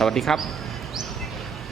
สวัสดีครับ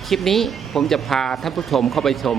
คลิปนี้ผมจะพาท่านผู้ชมเข้าไปชม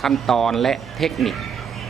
ขั้นตอนและเทคนิค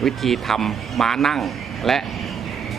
วิธีทำม้านั่ง และ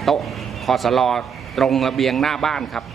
โต๊ะคอสลอตรงระเบียงหน้าบ้านครับ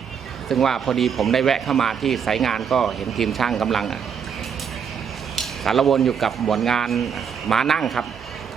ซึ่งว่าพอดีผมได้แวะเข้ามาที่สายงานก็เห็นทีมช่างกำลัง สารวนอยู่กับหมวดงานม้านั่งครับ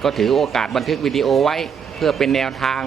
ก็ถือโอกาสบันทึกวิดีโอไว้เพื่อเป็นแนวทาง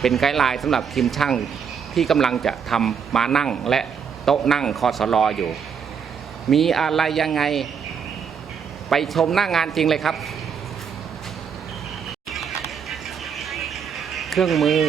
เป็นไกด์ไลน์สำหรับทีมช่างที่กำลังจะทำม้านั่งและ โต๊ะนั่งคอสลออยู่ มีอะไรยังไง ไปชมหน้างานจริงเลยครับ เครื่องมือ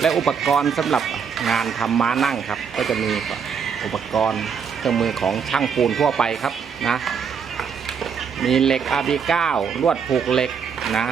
และอุปกรณ์สำหรับงานทำม้านั่งครับ ก็จะมีอุปกรณ์เครื่องมือของช่างปูนทั่วไปครับนะ มีเหล็ก RB9 ลวดผูกเหล็กนะ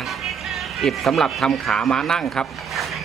อิฐสำหรับทำขาม้านั่งครับ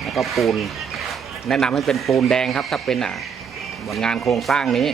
แล้วก็ปูน แนะนำให้เป็นปูนแดงครับ ถ้าเป็นอะ บนงานโครงสร้างนี้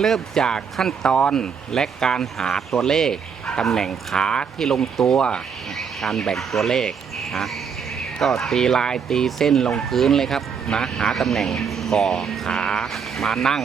เริ่มจากขั้นตอนและการหาตัวเลขตำแหน่งขาที่ลงตัว การแบ่งตัวเลขนะก็ตีลายตีเส้นลงพื้นเลยครับนะหาตำแหน่งก่อขามานั่ง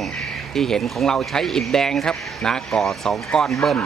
ที่เห็นของเราใช้อิฐแดงครับนะก่อสองก้อนเบิ้ล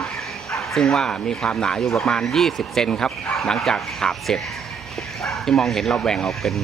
ซึ่งว่ามีความหนาอยู่ประมาณ 20 เซนครับ หลังจากถาบเสร็จ ที่มองเห็นเราแบ่งออกเป็น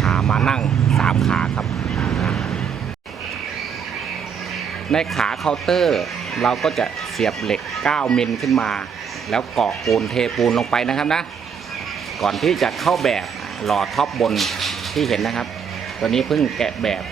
ขามานั่ง3ขาครับ ในขาเคาน์เตอร์เราก็จะเสียบเหล็ก 9 มิลขึ้นมา แล้วกอกปูนเทปูนลงไปนะครับนะ ก่อนที่จะเข้าแบบหล่อท็อปบนที่เห็นนะครับ ตัวนี้เพิ่งแกะแบบ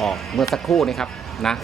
ออกเมื่อสักครู่นี้ครับนะ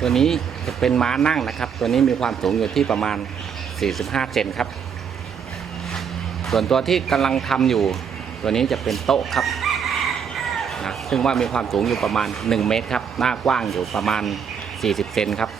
ตัวนี้จะเป็นม้านั่งนะครับ ตัวนี้มีความสูงอยู่ที่ประมาณ 45 เซนครับ ส่วนตัวที่กำลังทำอยู่ ตัวนี้จะเป็นโต๊ะครับนะซึ่งว่ามีความสูงอยู่ประมาณ 1 เมตรครับ หน้ากว้างอยู่ประมาณ 40 เซนครับ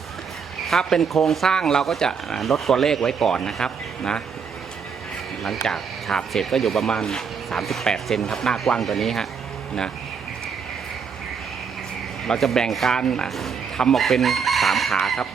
ถ้าเป็นโครงสร้างเราก็จะลดตัวเลขไว้ก่อนนะครับนะหลังจากฉาบเสร็จก็อยู่ประมาณ 38 เซนครับ หน้ากว้างตัวนี้ฮะนะเราจะแบ่งการทำออกเป็นสามขาครับ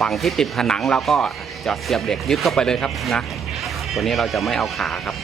ฝั่งที่ติดผนังเราก็จอดเสียบเหล็กยึดเข้าไปเลยครับนะ ตัวนี้เราจะไม่เอาขาครับ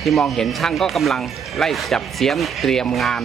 ที่มองเห็นช่างก็กำลังไล่จับเสียมเตรียมงาน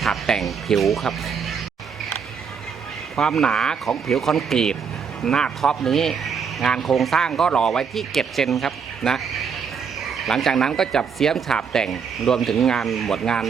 ฉาบแต่งผิวครับ ความหนาของผิวคอนกรีตหน้าท็อปนี้ งานโครงสร้างก็รอไว้ที่เก็บเซนครับนะหลังจากนั้นก็จับเสียมฉาบแต่งรวมถึงงานหมวดงาน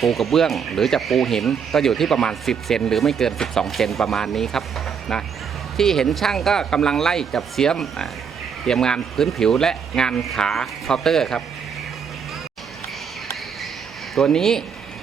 ปูกระเบื้อง หรือจะปูหินก็อยู่ที่ประมาณ 10 เซนหรือไม่เกิน 12 เซนประมาณนี้ครับนะที่เห็นช่างก็กำลังไล่จับเสียม เตรียมงานพื้นผิวและงานขาเคาน์เตอร์ครับ ตัวนี้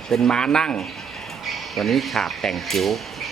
เป็นม้านั่ง ตัวนี้ฉาบแต่งผิว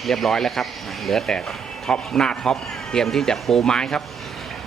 เรียบร้อยแล้วครับ เหลือแต่ท็อปหน้าท็อปเตรียมที่จะปูไม้ครับ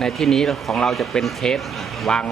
ในที่นี้ของเราจะเป็นเคสวาง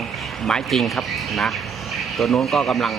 ไม้จริงครับนะ ตัวนู้นก็กำลัง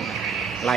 ไล่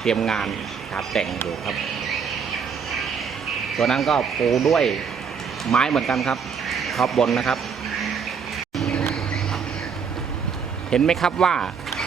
เตรียมงานฉาบแต่งอยู่ครับ ตัวนั้นก็ปูด้วยไม้เหมือนกันครับท็อปบนนะครับ เห็นไหมครับว่า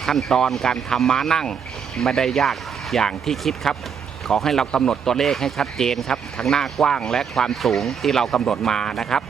ขั้นตอนการทำม้านั่งไม่ได้ยากอย่างที่คิดครับ ขอให้เรากำหนดตัวเลขให้ชัดเจนครับ ทั้งหน้ากว้างและความสูงที่เรากำหนดมานะครับ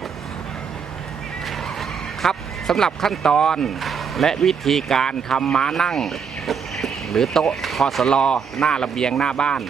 ครับสำหรับขั้นตอนและวิธีการทำม้านั่ง หรือโต๊ะคอสลอหน้าระเบียงหน้าบ้าน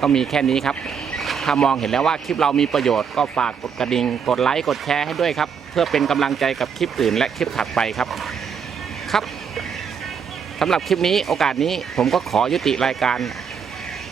ก็มีแค่นี้ครับ ถ้ามองเห็นแล้วว่าคลิปเรามีประโยชน์ก็ฝากกดกระดิ่งกดไลค์กดแชร์ให้ด้วยครับ เพื่อเป็นกำลังใจกับคลิปอื่นและคลิปถัดไปครับ ครับสำหรับคลิปนี้โอกาสนี้ผมก็ขอยุติรายการ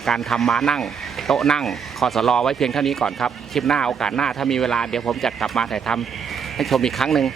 การทำม้านั่ง โต๊ะนั่งคอสลอไว้เพียงเท่านี้ก่อนครับคลิปหน้าโอกาสหน้าถ้ามีเวลาเดี๋ยวผมจะกลับมาถ่ายทำให้ชมอีกครั้งหนึ่ง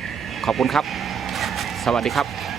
ขอบคุณครับ สวัสดีครับ